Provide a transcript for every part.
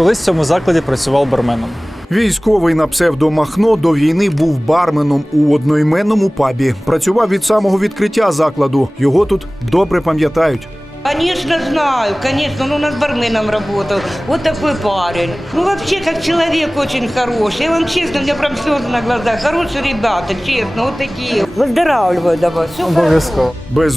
Колись в цьому закладі працював барменом. Військовий на псевдо Махно до війни був барменом у одноіменному пабі. Працював від самого відкриття закладу. Його тут добре пам'ятають. Конечно, знаю, конечно, он у нас барменом работал. Вот такой парень. Ну, вообще, как человек очень хороший. Я вам честно, у меня прям слезы на глазах. Хорошие ребята, честно, вот такие. Выздоравливаю давай. Все Обов'язково. Без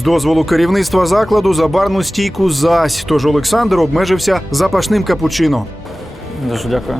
дозволу керівництва закладу за барну стійку зась. Тож Олександр обмежився запашним капучино. Дуже дякую.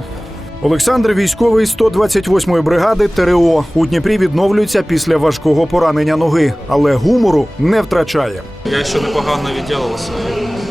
Олександр військовий 128-ї бригади ТРО у Дніпрі відновлюється після важкого поранення ноги, але гумору не втрачає. Я еще непогано відділувався,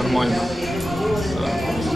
нормально.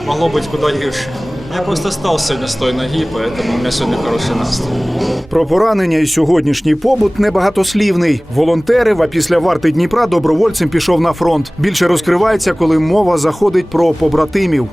Могло бути куди гірше. Я просто став сьогодні з тої ноги, поэтому у мене сьогодні хороший настрій. Про поранення і сьогоднішній побут небагатослівний. Волонтерив, а після варти Дніпра добровольцем пішов на фронт. Більше розкривається, коли мова заходить про побратимів.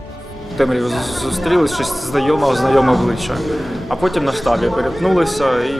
Темряві зустрілись, щось знайоме, знайоме обличчя. А потім на штабі перетнулися і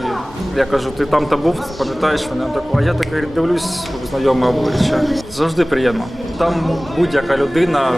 я кажу, ти там та був, пам'ятаєш мене? Так, а я таке дивлюсь, знайоме обличчя. Завжди приємно. Там будь-яка людина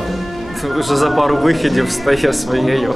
вже за пару вихідів стає своєю,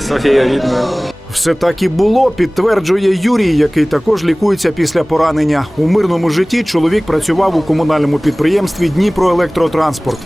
своєю рідною. Все так і було, підтверджує Юрій, який також лікується після поранення. У мирному житті чоловік працював у комунальному підприємстві Дніпроелектротранспорт.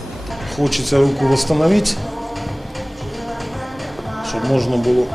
Хочеться руку восстановити, щоб можна було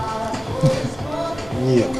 ніяк.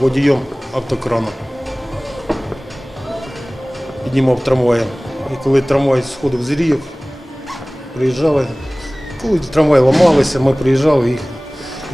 Водієм автокрана. Піднімав трамваєм. І коли трамвай сходив з рійок, приїжджали. Коли трамвай ламалися, ми приїжджали і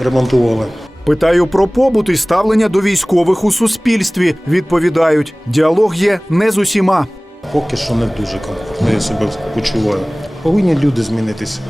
ремонтували. Питаю про побут і ставлення до військових у суспільстві. Відповідають, діалог є не з усіма. Поки що не дуже комфортно, я себе почуваю. Повинні люди змінитися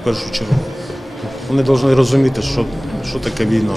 в першу чергу. Вони повинні розуміти, що, що таке війна,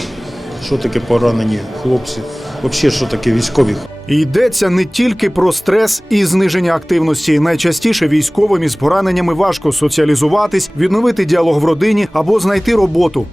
що таке поранені хлопці, взагалі, що таке військові. І йдеться не тільки про стрес і зниження активності. Найчастіше військовим із пораненнями важко соціалізуватись, відновити діалог в родині або знайти роботу.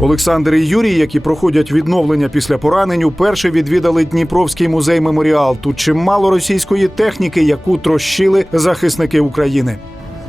Олександр і Юрій, які проходять відновлення після поранень, уперше відвідали Дніпровський музей меморіал. Тут чимало російської техніки, яку трощили захисники України.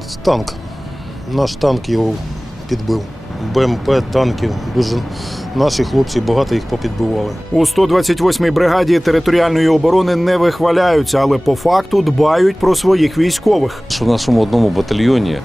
Це танк. Наш танк його підбив. БМП, танків. Дуже наші хлопці багато їх попідбивали. У 128-й бригаді територіальної оборони не вихваляються, але по факту дбають про своїх військових. що в нашому одному батальйоні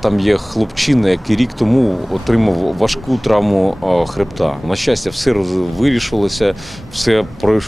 там є хлопчина, який рік тому отримав важку травму хребта. На щастя, все вирішилося, все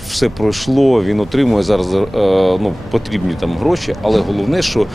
все пройшло. Він отримує зараз е, ну, потрібні там гроші. Але головне, що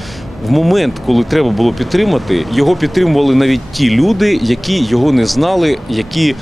в момент, коли треба було підтримати, його підтримували навіть ті люди, які його не знали, які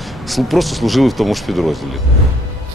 просто служили в тому ж підрозділі.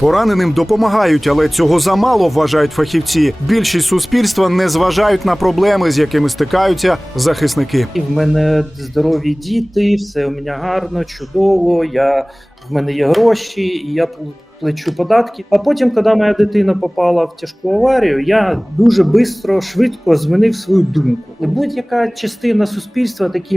Пораненим допомагають, але цього замало вважають фахівці. Більшість суспільства не зважають на проблеми, з якими стикаються захисники. В мене здорові діти, все у мене гарно, чудово. Я в мене є гроші, і я пл- плачу податки. А потім, коли моя дитина попала в тяжку аварію, я дуже швидко, швидко змінив свою думку. Будь-яка частина суспільства, такі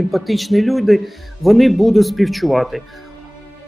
емпатичні люди, вони будуть співчувати.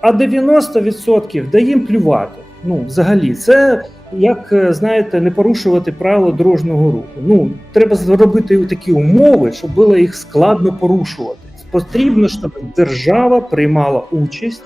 А 90% да їм плювати. Ну, взагалі, це як е, знаєте, не порушувати правила дорожнього руху. Ну треба зробити такі умови, щоб було їх складно порушувати. Потрібно, щоб держава приймала участь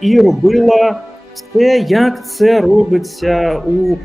і робила все, як це робиться у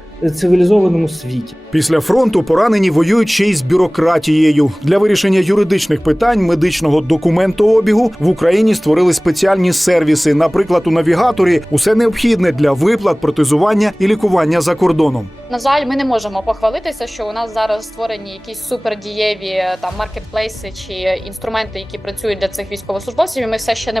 цивілізованому світі. Після фронту поранені воюють ще й з бюрократією. Для вирішення юридичних питань медичного документообігу в Україні створили спеціальні сервіси. Наприклад, у навігаторі усе необхідне для виплат, протезування і лікування за кордоном. На жаль, ми не можемо похвалитися, що у нас зараз створені якісь супердієві там маркетплейси чи інструменти, які працюють для цих військовослужбовців. І Ми все ще не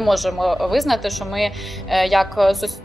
можемо визнати, що ми е, як суспільство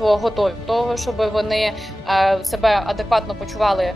готові до того, щоб вони е, себе адекватно почували е,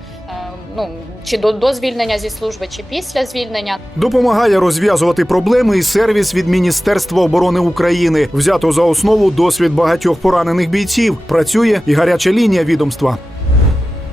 ну чи до, до звільнення зі служби, чи після звільнення. Допомагає розв'язувати проблеми і сервіс від Міністерства оборони України. Взято за основу досвід багатьох поранених бійців. Працює і гаряча лінія відомства.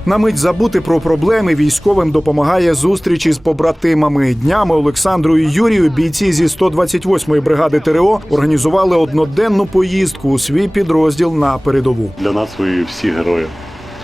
На мить забути про проблеми військовим допомагає зустрічі з побратимами. Днями Олександру і Юрію бійці зі 128-ї бригади ТРО організували одноденну поїздку у свій підрозділ на передову. Для нас ви всі герої.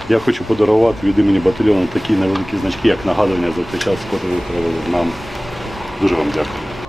Я хочу подарувати від імені батальйону такі невеликі значки, як нагадування за той час, який ви провели нам. Дуже вам дякую.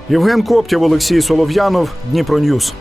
Євген Коптєв, Олексій Солов'янов, Дніпро Ньюс.